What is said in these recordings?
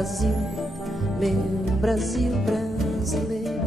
Brasil, meu Brasil brasileiro,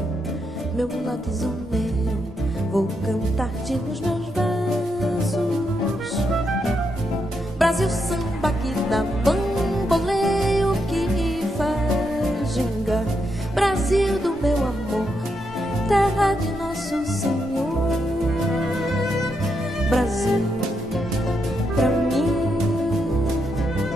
meu mulato isoneiro, vou cantar-te nos meus versos. Brasil, samba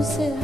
do cerrado,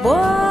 bota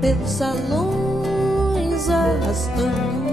pelos salões arrastando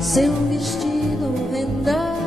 seu vestido vendado.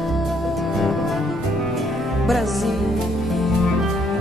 Brasil,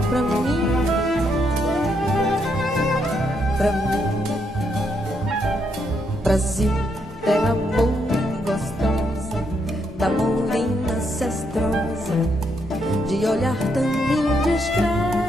pra mim pra mim. Brasil, terra boa e gostosa, da morena ancestrosa, de olhar tão indiscreto.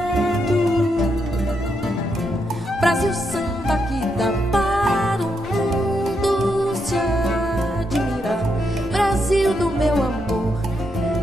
Brasil, samba que dá para o mundo se admirar. Brasil do meu amor,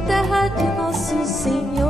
terra de nosso Senhor.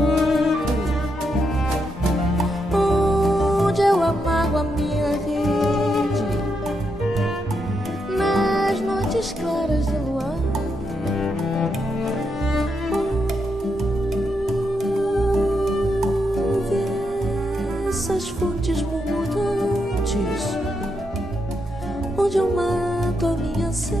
Onde eu mato a minha sede,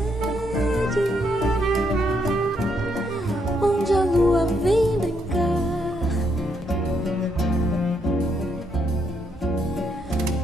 onde a lua vem brincar.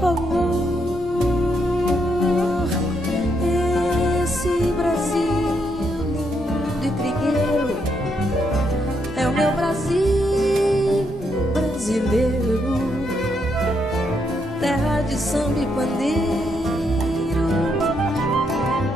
Oh, amor, esse Brasil lindo e trigueiro é o meu Brasil brasileiro terra de samba e pandeiro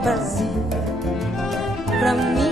fantasia pra mim.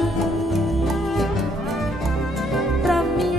pra mim,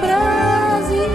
Brasil,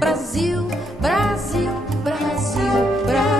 Brasil, Brasil, Brasil. Brasil.